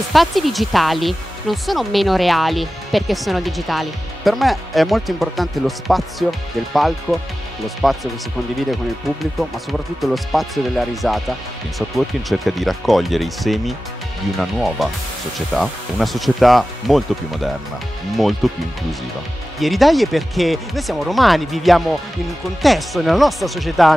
Gli spazi digitali non sono meno reali perché sono digitali. Per me è molto importante lo spazio del palco, lo spazio che si condivide con il pubblico, ma soprattutto lo spazio della risata. Il Softworking cerca di raccogliere i semi di una nuova società, una società molto più moderna, molto più inclusiva. Ieri Daglie perché noi siamo romani, viviamo in un contesto, nella nostra società,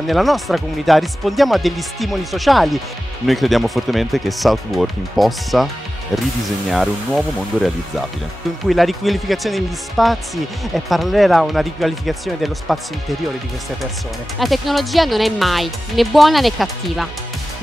nella nostra comunità, rispondiamo a degli stimoli sociali. Noi crediamo fortemente che Southworking possa ridisegnare un nuovo mondo realizzabile. In cui la riqualificazione degli spazi è parallela a una riqualificazione dello spazio interiore di queste persone. La tecnologia non è mai né buona né cattiva.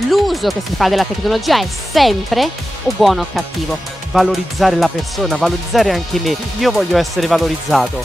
L'uso che si fa della tecnologia è sempre o buono o cattivo. Valorizzare la persona, valorizzare anche me. Io voglio essere valorizzato.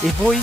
E voi?